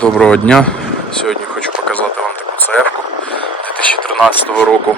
Доброго дня. Сьогодні хочу показати вам таку церкву 2013 року.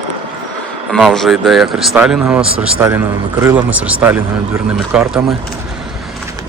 Вона вже йде як рестайлінгова, з рестайлінговими крилами, з рестайлінговими дверними картами.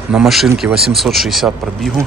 На машинці 860 пробігу.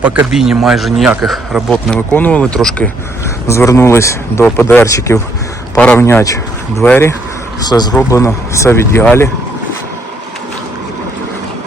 По кабіні майже ніяких робот не виконували, трошки звернулись до ПДРчиків порівняти двері. Все зроблено, все в ідеалі.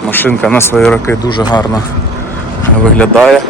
Машинка на свої роки дуже гарно виглядає.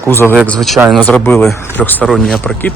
Кузов, як звичайно, зробили трьохсторонній опрокид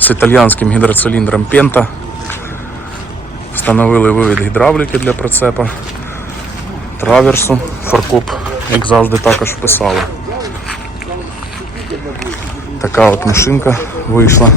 з італіянським гідроциліндром Penta. Встановили вивід гідравліки для прицепа, траверсу, фаркоп, як завжди, також вписали. Така от машинка вийшла.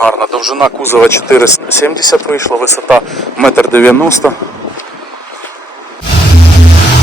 Гарна довжина кузова 4,70 вийшла, висота 1,90 м.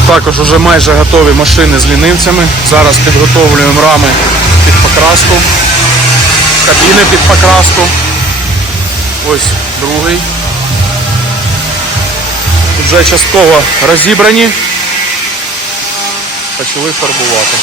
Також вже майже готові машини з лінивцями. Зараз підготовлюємо рами під покраску, кабіни під покраску. Ось другий. Вже частково розібрані. Почали фарбувати.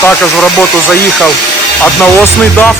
Також в роботу заїхав одноосний DAF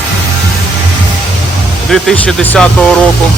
2010 року.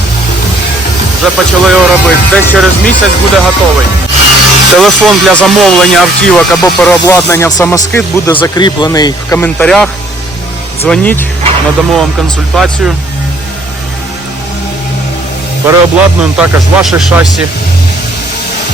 Вже почали його робити. Десь через місяць буде готовий. Телефон для замовлення автівок або переобладнання в самоскид буде закріплений в коментарях. Дзвоніть, надамо вам консультацію. Переобладнуємо також ваше шасі.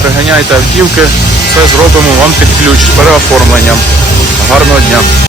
Приганяйте автівки, все зробимо вам під ключ з переоформленням. Гарного дня!